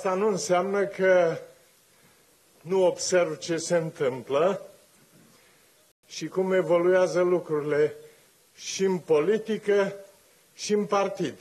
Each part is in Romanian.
asta nu înseamnă că nu observ ce se întâmplă și cum evoluează lucrurile și în politică și în partid.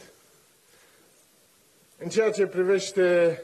În ceea ce privește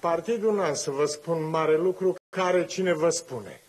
partidul, n-am să vă spun mare lucru, care cine vă spune.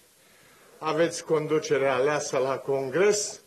Aveți conducerea aleasă la Congres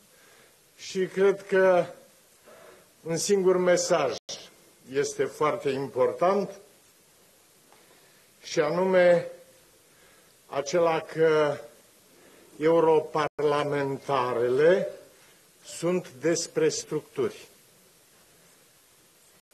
și cred că un singur mesaj este foarte important și anume acela că europarlamentarele sunt despre structuri.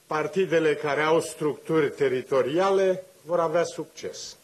Partidele care au structuri teritoriale vor avea succes.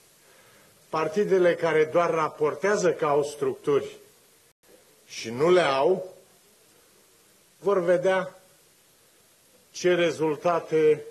Partidele care doar raportează că au structuri și nu le au, vor vedea ce rezultate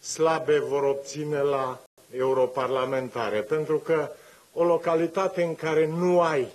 slabe vor obține la europarlamentare. Pentru că o localitate în care nu ai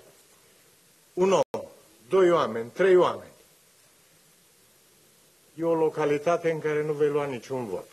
un om, doi oameni, trei oameni, e o localitate în care nu vei lua niciun vot.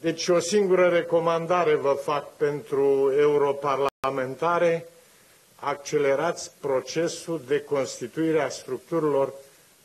Deci o singură recomandare vă fac pentru europarlamentare, accelerați procesul de constituire a structurilor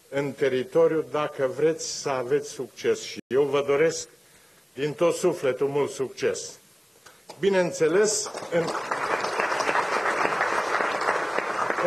în teritoriu dacă vreți să aveți succes. Și eu vă doresc din tot sufletul mult succes. Bineînțeles, în,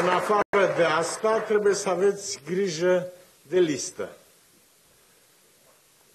în afară de asta, trebuie să aveți grijă de listă.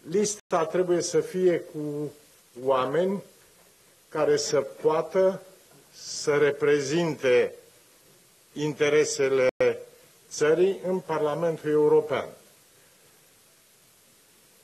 Lista trebuie să fie cu oameni care să poată să reprezinte interesele țării în Parlamentul European.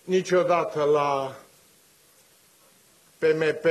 Niciodată la PMP,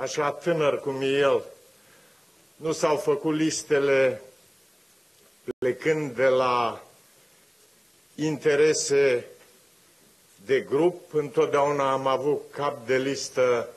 așa tânăr cum e el, nu s-au făcut listele plecând de la interese de grup. Întotdeauna am avut cap de listă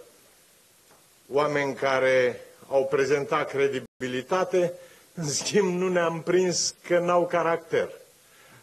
oameni care au prezentat credibilitate, în schimb nu ne-am prins că n-au caracter.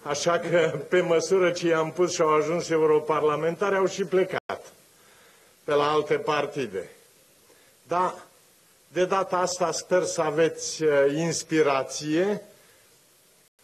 Așa că, pe măsură ce i-am pus și au ajuns europarlamentari, au și plecat pe la alte partide. Dar, de data asta, sper să aveți uh, inspirație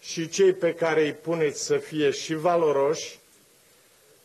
și cei pe care îi puneți să fie și valoroși,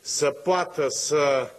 să poată să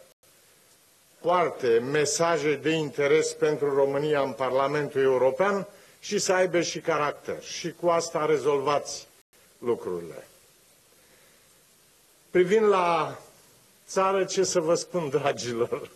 poarte mesaje de interes pentru România în Parlamentul European și să aibă și caracter. Și cu asta rezolvați lucrurile. Privind la țară, ce să vă spun, dragilor?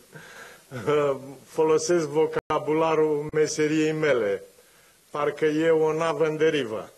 Folosesc vocabularul meseriei mele. Parcă e o navă în derivă.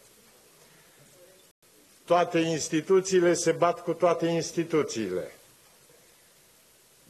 Toate instituțiile se bat cu toate instituțiile.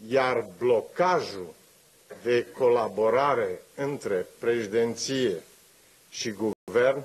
Iar blocajul de colaborare între președinție și guvern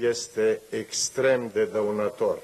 este extrem de dăunător.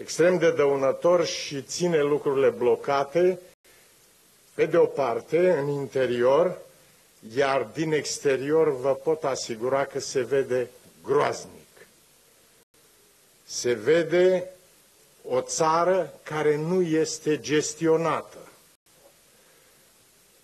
Extrem de dăunător și ține lucrurile blocate, pe de o parte, în interior, iar din exterior vă pot asigura că se vede groaznic. Se vede o țară care nu este gestionată.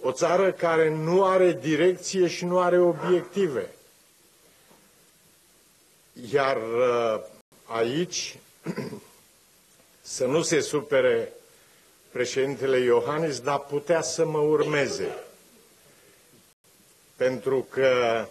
O țară care nu are direcție și nu are obiective. Iar uh, aici să nu se supere președintele Iohannis, dar putea să mă urmeze. Pentru că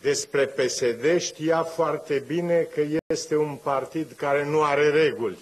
despre PSD știa foarte bine că este un partid care nu are reguli.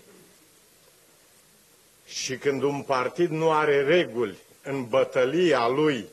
Și când un partid nu are reguli în bătălia lui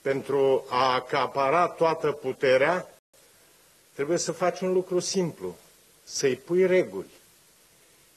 pentru a acapara toată puterea, trebuie să faci un lucru simplu, să-i pui reguli.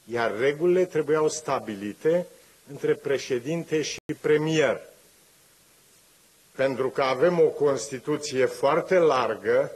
Iar regulile trebuiau stabilite între președinte și premier. Pentru că avem o Constituție foarte largă,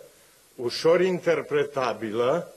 ușor interpretabilă,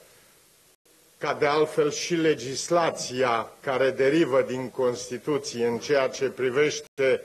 ca de altfel și legislația care derivă din Constituție în ceea ce privește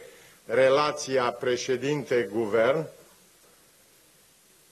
relația președinte-guvern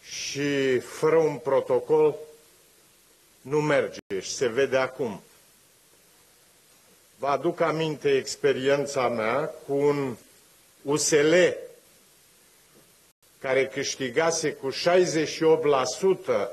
și fără un protocol nu merge și se vede acum. Vă aduc aminte experiența mea cu un USL care câștigase cu 68%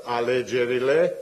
alegerile,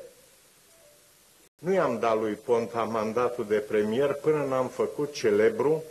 nu i-am dat lui Ponta mandatul de premier până n-am făcut celebru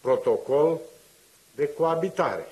protocol de coabitare,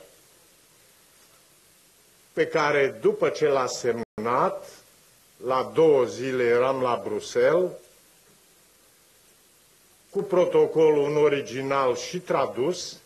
pe care după ce l-a semnat, la două zile eram la Bruxelles, cu protocolul în original și tradus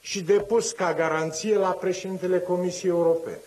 și depus ca garanție la președintele Comisiei Europene,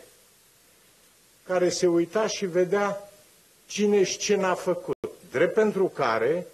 care se uita și vedea cine și ce n-a făcut. Drept pentru care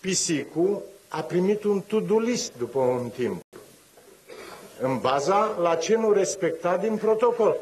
pisicul a primit un to-do list după un timp, în baza la ce nu respecta din protocol.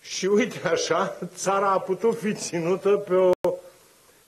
Și uite așa, țara a putut fi ținută pe o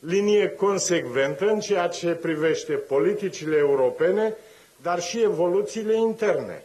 linie consecventă în ceea ce privește politicile europene, dar și evoluțiile interne.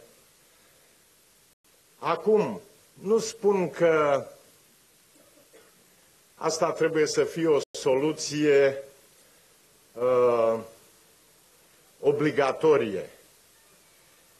Acum, nu spun că asta trebuie să fie o soluție uh, obligatorie.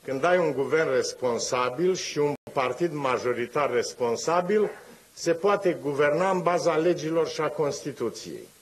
Când ai un guvern responsabil și un partid majoritar responsabil, se poate guverna în baza legilor și a Constituției.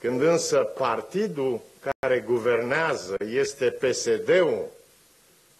Când însă partidul care guvernează este PSD-ul,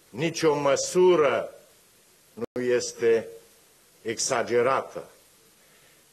nicio măsură nu este exagerată.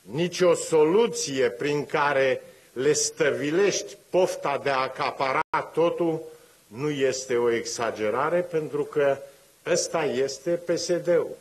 Nicio soluție prin care le stăvilești pofta de a acapara totul nu este o exagerare, pentru că ăsta este PSD-ul,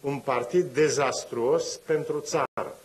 un partid dezastruos pentru țară.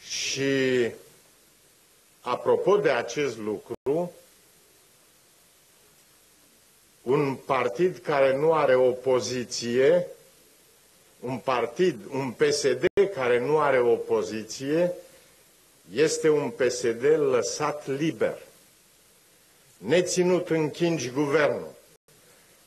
Și apropo de acest lucru, un partid care nu are opoziție, un partid, un PSD care nu are opoziție, este un PSD lăsat liber, neținut închingi guvernul,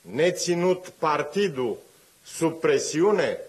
neținut partidul sub presiune,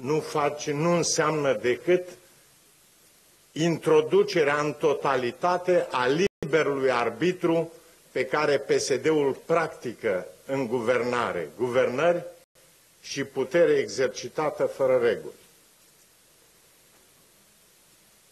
nu, face, nu înseamnă decât introducerea în totalitate a liberului arbitru pe care PSD-ul practică în guvernare, guvernări și putere exercitată fără reguli.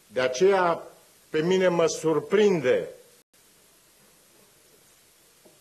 De aceea, pe mine mă surprinde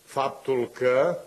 faptul că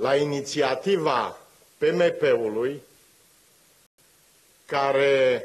la inițiativa PMP-ului, care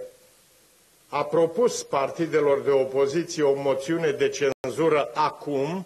a propus partidelor de opoziție o moțiune de cenzură acum,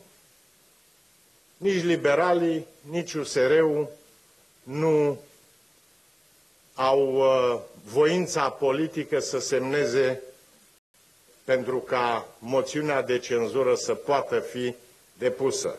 nici liberalii, nici USR-ul nu au uh, voința politică să semneze pentru ca moțiunea de cenzură să poată fi depusă.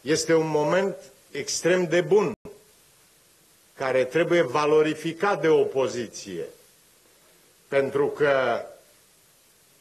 Este un moment extrem de bun, care trebuie valorificat de opoziție, pentru că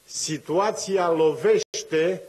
situația lovește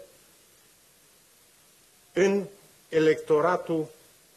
în electoratul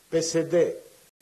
PSD.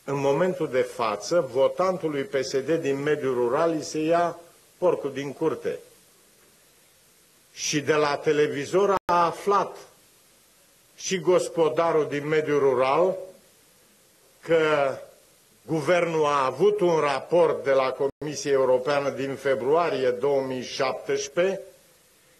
În momentul de față, votantului PSD din mediul rural îi se ia porcul din curte. Și de la televizor a aflat și gospodarul din mediul rural că guvernul a avut un raport de la Comisia Europeană din februarie 2017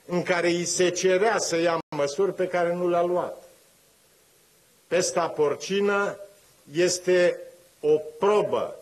în care îi se cerea să ia măsuri pe care nu le-a luat. Pesta porcină este o probă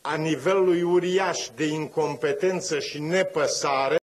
a nivelului uriaș de incompetență și nepăsare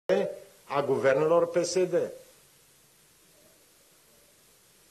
a guvernelor PSD.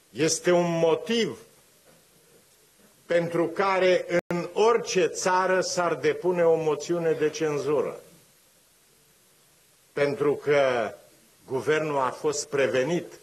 Este un motiv pentru care în orice țară s-ar depune o moțiune de cenzură. Pentru că guvernul a fost prevenit,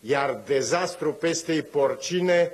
iar dezastru pestei porcine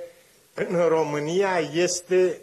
în România este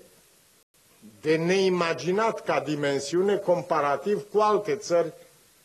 de neimaginat ca dimensiune comparativ cu alte țări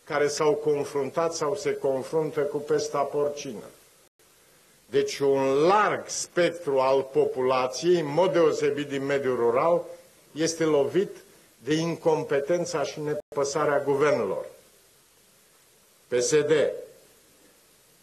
care s-au confruntat sau se confruntă cu pesta porcină. Deci un larg spectru al populației, în mod deosebit din mediul rural, este lovit de incompetența și nepăsarea guvernelor. PSD.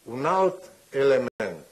Un alt element.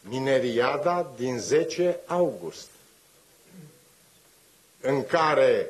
Mineriada din 10 august, în care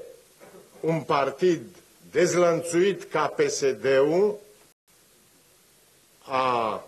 un partid dezlănțuit ca PSD-ul a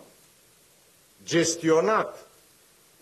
gestionat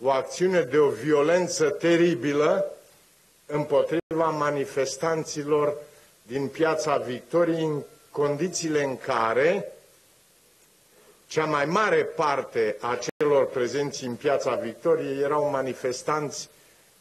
o acțiune de o violență teribilă împotriva manifestanților din Piața Victoriei în condițiile în care cea mai mare parte a celor prezenți în Piața Victoriei erau manifestanți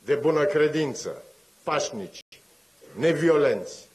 de bună credință, pașnici, neviolenți.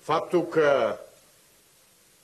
Faptul că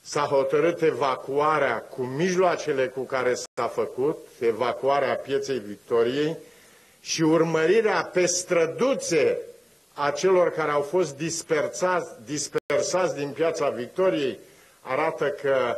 s-a hotărât evacuarea cu mijloacele cu care s-a făcut, evacuarea pieței Victoriei și urmărirea pe străduțe a celor care au fost dispersați, dispersați din piața Victoriei, arată că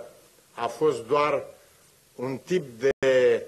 a fost doar un tip de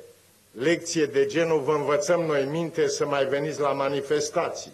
lecție de genul vă învățăm noi minte să mai veniți la manifestații.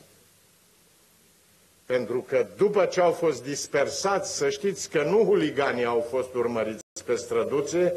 Pentru că după ce au fost dispersați, să știți că nu huliganii au fost urmăriți pe străduțe,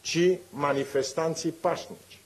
ci manifestanții pașnici.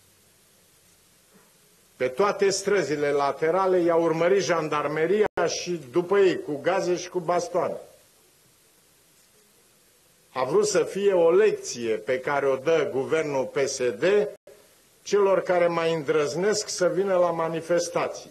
Pe toate străzile laterale i-a urmărit jandarmeria și după ei cu gaze și cu bastoane. A vrut să fie o lecție pe care o dă guvernul PSD celor care mai îndrăznesc să vină la manifestații.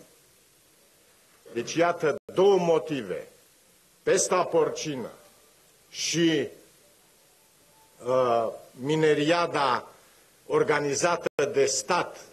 Deci iată două motive. Pesta porcină și uh, mineriada organizată de stat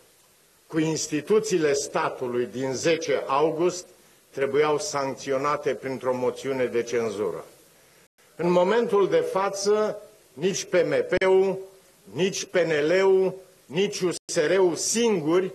cu instituțiile statului din 10 august trebuiau sancționate printr-o moțiune de cenzură. În momentul de față, nici PMP-ul, nici PNL-ul, nici USR-ul singuri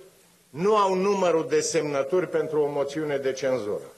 nu au numărul de semnături pentru o moțiune de cenzură.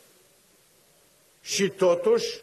Și totuși,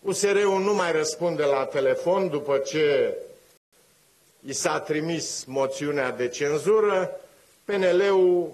USR-ul nu mai răspunde la telefon după ce i s-a trimis moțiunea de cenzură, PNL-ul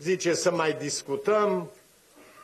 zice să mai discutăm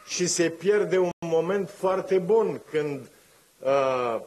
și se pierde un moment foarte bun când uh,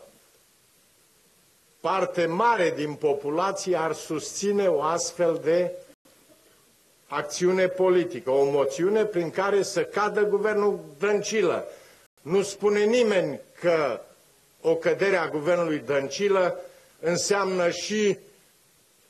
parte mare din populație ar susține o astfel de acțiune politică, o moțiune prin care să cadă guvernul Dăncilă. Nu spune nimeni că o cădere a guvernului Dăncilă înseamnă și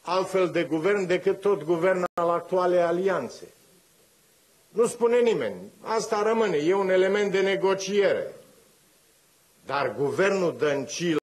altfel de guvern decât tot guvern al actualei alianțe. Nu spune nimeni. Asta rămâne. E un element de negociere. Dar guvernul Dăncilă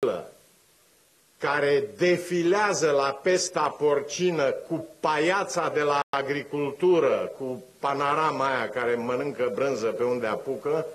care defilează la pesta porcină cu paiața de la agricultură, cu panorama aia care mănâncă brânză pe unde apucă,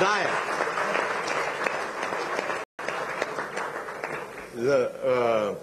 da, ă,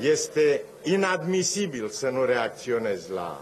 este inadmisibil să nu reacționezi la,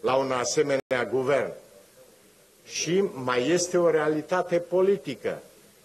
la un asemenea guvern. Și mai este o realitate politică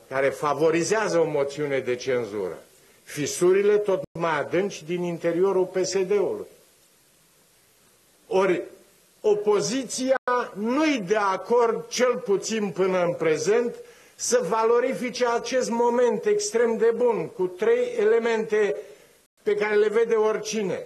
care favorizează o moțiune de cenzură. Fisurile tot mai adânci din interiorul PSD-ului. Ori opoziția nu-i de acord, cel puțin până în prezent, să valorifice acest moment extrem de bun, cu trei elemente pe care le vede oricine.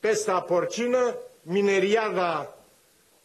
Pesta porcină, mineriada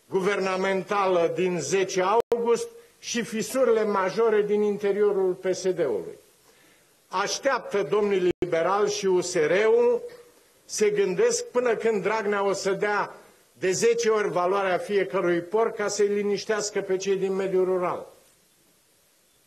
guvernamentală din 10 august și fisurile majore din interiorul PSD-ului. Așteaptă domnul liberal și USR-ul, se gândesc până când Dragnea o să dea de 10 ori valoarea fiecărui porc ca să-i liniștească pe cei din mediul rural.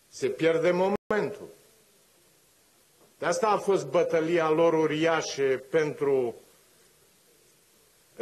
Se pierde momentul. De asta a fost bătălia lor uriașe pentru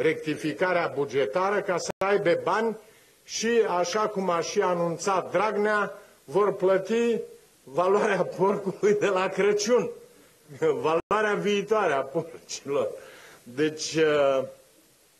rectificarea bugetară ca să aibă bani și, așa cum a și anunțat Dragnea, vor plăti valoarea porcului de la Crăciun, valoarea viitoare a porcilor. Deci uh,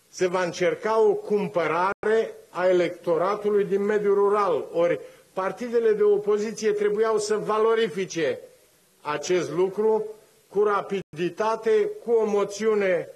se va încerca o cumpărare a electoratului din mediul rural. Ori partidele de opoziție trebuiau să valorifice acest lucru cu rapiditate, cu o moțiune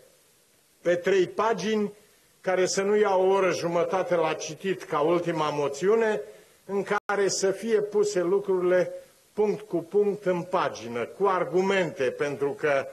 pe trei pagini care să nu ia o oră jumătate la citit ca ultima moțiune, în care să fie puse lucrurile punct cu punct în pagină, cu argumente, pentru că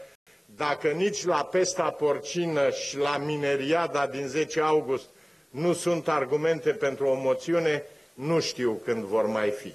dacă nici la pesta porcină și la mineriada din 10 august nu sunt argumente pentru o moțiune, nu știu când vor mai fi.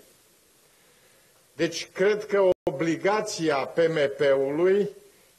Deci cred că obligația PMP-ului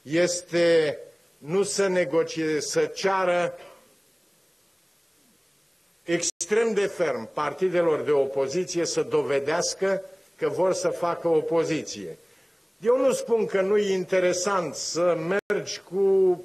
este nu să negocieze, să ceară extrem de ferm partidelor de opoziție să dovedească că vor să facă opoziție. Eu nu spun că nu e interesant să mergi cu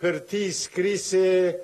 hârtii scrise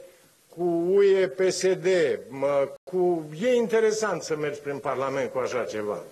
cu UE, PSD, mă, cu... e interesant să mergi prin Parlament cu așa ceva.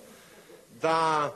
Dar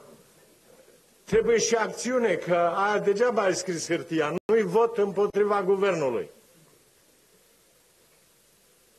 trebuie și acțiune, că aia degeaba ai scris hârtia, nu-i vot împotriva guvernului.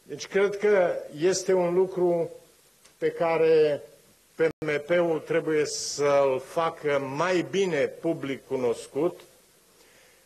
Deci cred că este un lucru pe care PMP-ul trebuie să-l facă mai bine public cunoscut,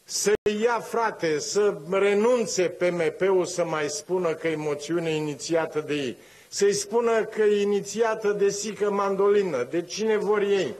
să ia, frate, să renunțe PMP-ul să mai spună că e moțiune inițiată de ei, să-i spună că e inițiată de Sică Mandolină, de cine vor ei,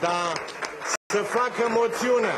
dar să facă moțiunea.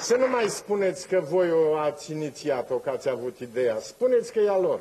Să nu mai spuneți că voi o ați inițiat-o, că ați avut ideea. Spuneți că e a lor.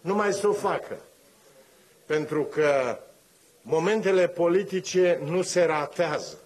Nu mai să o facă. Pentru că momentele politice nu se ratează.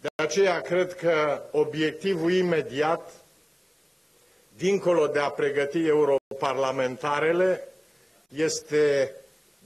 De aceea cred că obiectivul imediat, dincolo de a pregăti europarlamentarele, este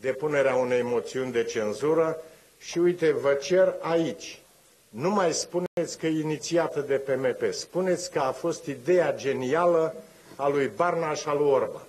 depunerea unei moțiuni de cenzură și uite, vă cer aici, nu mai spuneți că e inițiată de PMP, spuneți că a fost ideea genială a lui Barnaș și a lui Orban.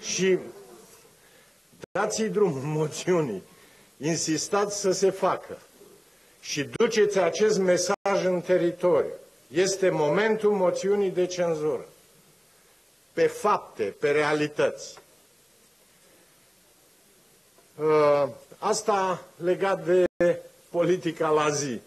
Și dați-i drum moțiunii, insistați să se facă și duceți acest mesaj în teritoriu. Este momentul moțiunii de cenzură. Pe fapte, pe realități. Uh, asta legat de politica la zi.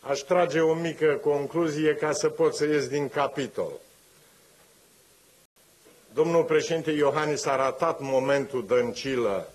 Aș trage o mică concluzie ca să pot să ies din capitol. Domnul președinte Iohannis a ratat momentul dăncilă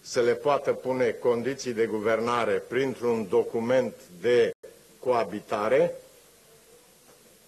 să le poată pune condiții de guvernare printr-un document de coabitare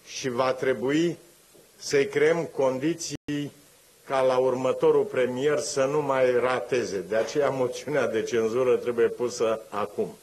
și va trebui să-i creăm condiții ca la următorul premier să nu mai rateze. De aceea moțiunea de cenzură trebuie pusă acum.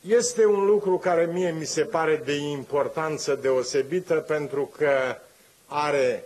Este un lucru care mie mi se pare de importanță deosebită pentru că are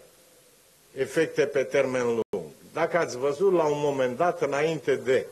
efecte pe termen lung. Dacă ați văzut la un moment dat, înainte de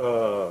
uh,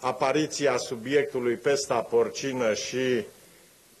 apariția subiectului pesta porcină și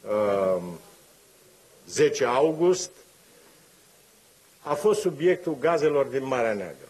uh, 10 august, a fost subiectul gazelor din Marea Neagră.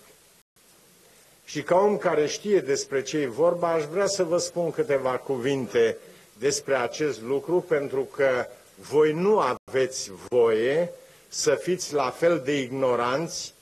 Și ca om care știe despre ce e vorba, aș vrea să vă spun câteva cuvinte despre acest lucru, pentru că voi nu aveți voie să fiți la fel de ignoranți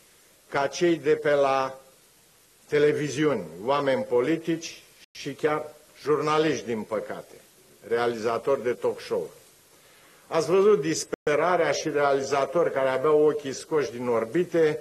ca cei de pe la televiziuni, oameni politici și chiar jurnaliști, din păcate, realizatori de talk show Ați văzut disperarea și realizatori care aveau ochii scoși din orbite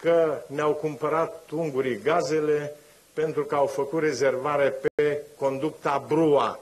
că ne-au cumpărat ungurii gazele pentru că au făcut rezervare pe conducta Brua.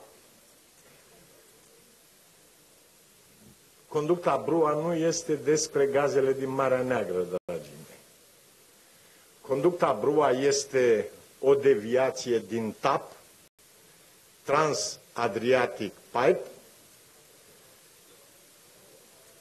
Conducta Brua nu este despre gazele din Marea Neagră, dragii mei. Conducta Brua este o deviație din TAP, Trans-Adriatic Pipe,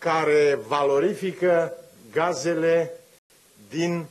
care valorifică gazele din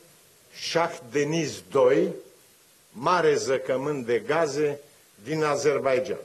Shah Deniz 2, mare zăcământ de gaze din Azerbaijan.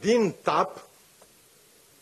Din TAP,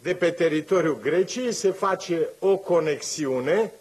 de pe teritoriul Greciei, se face o conexiune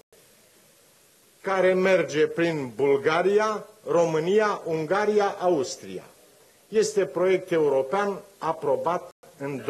care merge prin Bulgaria, România, Ungaria, Austria. Este proiect european aprobat în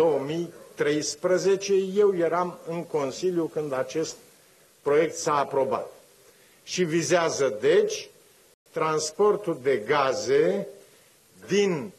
2013. Eu eram în Consiliu când acest proiect s-a aprobat. Și vizează, deci, transportul de gaze din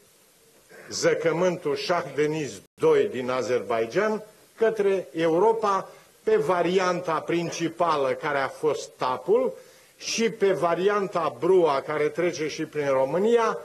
zăcământul Shah Deniz II din Azerbaijan către Europa pe varianta principală care a fost TAP-ul și pe varianta Brua care trece și prin România,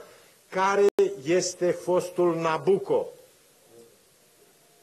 care este fostul Nabucco.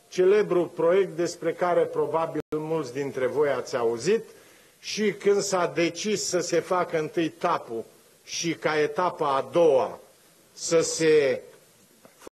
Celebru proiect despre care probabil mulți dintre voi ați auzit și când s-a decis să se facă întâi tapul și ca etapa a doua să se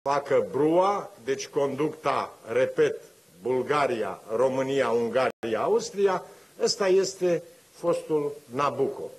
facă brua, deci conducta, repet, Bulgaria, România, Ungaria, Austria, ăsta este fostul Nabucco.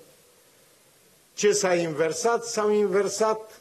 Ce s-a inversat? S-au inversat uh,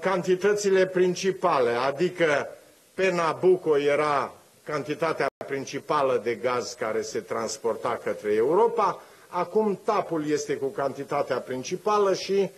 cantitățile principale, adică pe Nabucco era cantitatea principală de gaz care se transporta către Europa, acum tapul este cu cantitatea principală și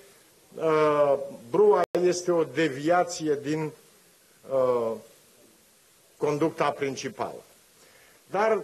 uh, brua este o deviație din uh, conducta principală. Dar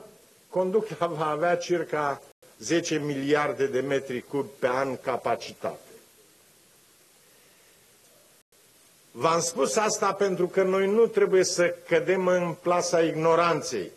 conducta va avea circa 10 miliarde de metri cub pe an capacitate. V-am spus asta pentru că noi nu trebuie să cădem în plasa ignoranței.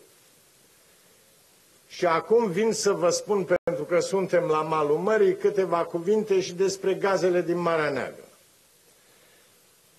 Și acum vin să vă spun, pentru că suntem la malul mării, câteva cuvinte și despre gazele din Marea Neagră.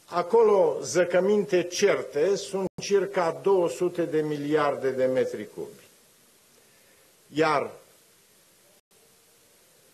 Acolo zăcăminte certe sunt circa 200 de miliarde de metri cubi. Iar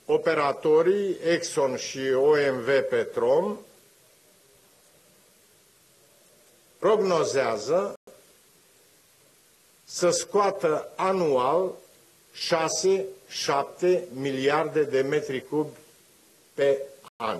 operatorii Exxon și OMV Petrom prognozează să scoată anual 6-7 miliarde de metri cubi pe an.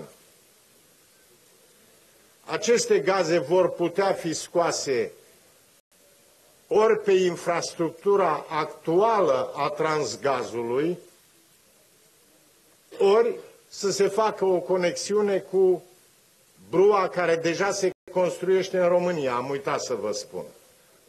Aceste gaze vor putea fi scoase ori pe infrastructura actuală a transgazului, ori să se facă o conexiune cu brua care deja se construiește în România. Am uitat să vă spun.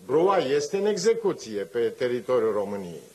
Brua este în execuție pe teritoriul României.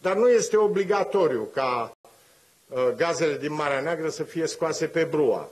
Dar nu este obligatoriu ca uh, gazele din Marea Neagră să fie scoase pe brua.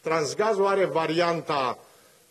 Transgazul are varianta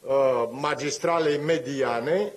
uh, magistralei mediane,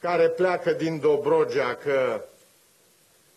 care pleacă din Dobrogea, că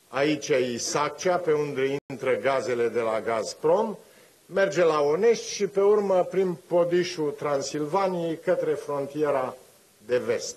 aici e Isaccea, pe unde intră gazele de la Gazprom, merge la Onești și pe urmă prin Podișul Transilvaniei către frontiera de vest.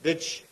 Deci,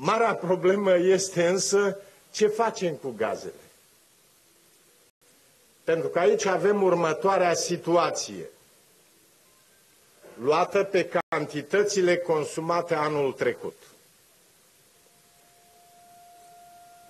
Marea problemă este însă ce facem cu gazele. Pentru că aici avem următoarea situație. Luată pe cantitățile consumate anul trecut.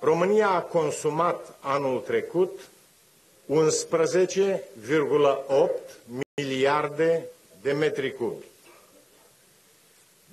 România a consumat anul trecut 11,8 miliarde de metri cubi,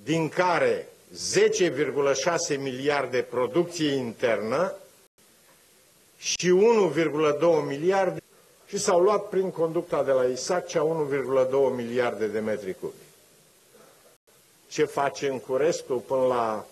din care 10,6 miliarde producție internă și 1,2 miliarde și s-au luat prin conducta de la Isaac cea 1,2 miliarde de metri cubi. Ce facem cu restul până la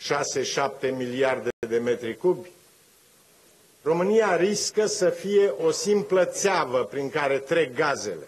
6-7 miliarde de metri cubi? România riscă să fie o simplă țeavă prin care trec gazele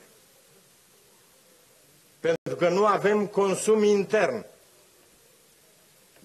pentru că nu avem consum intern.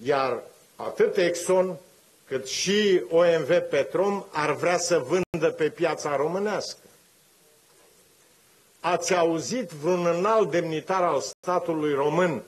Iar atât Exxon cât și OMV Petrom ar vrea să vândă pe piața românească. Ați auzit vreun înalt demnitar al statului român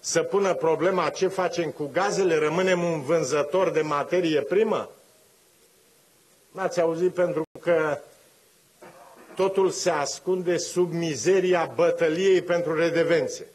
să pună problema ce facem cu gazele, rămânem un vânzător de materie primă? N-ați auzit pentru că totul se ascunde sub mizeria bătăliei pentru redevențe.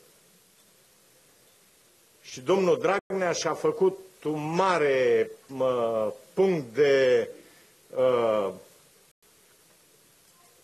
Și domnul Dragnea și-a făcut un mare mă, punct de uh,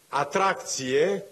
atracție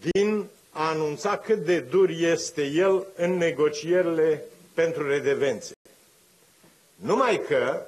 din a anunța cât de dur este el în negocierile pentru redevențe. Numai că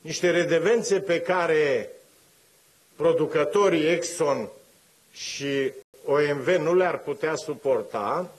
niște redevențe pe care producătorii Exxon și OMV nu le-ar putea suporta,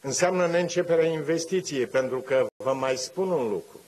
înseamnă neînceperea investiției, pentru că vă mai spun un lucru.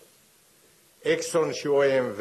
Exxon și OMV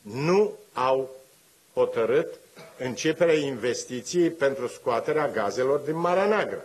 nu au hotărât începerea investiției pentru scoaterea gazelor din Marea Neagră.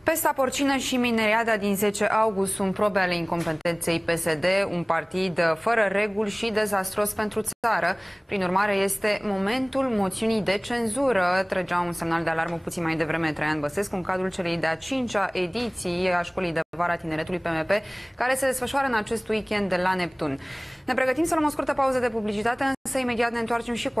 Pesta porcină și mineriada din 10 august sunt probe ale incompetenței PSD, un partid fără reguli și dezastros pentru țară. Prin urmare, este momentul moțiunii de cenzură. Trăgea un semnal de alarmă puțin mai devreme Traian Băsescu în cadrul celei de-a cincea ediții a școlii de vara tineretului PMP, care se desfășoară în acest weekend de la Neptun. Ne pregătim să luăm o scurtă pauză de publicitate, însă imediat ne întoarcem și cu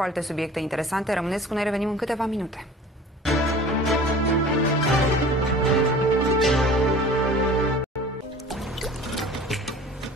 alte subiecte interesante. Rămâneți cu noi, revenim în câteva minute.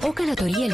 O călătorie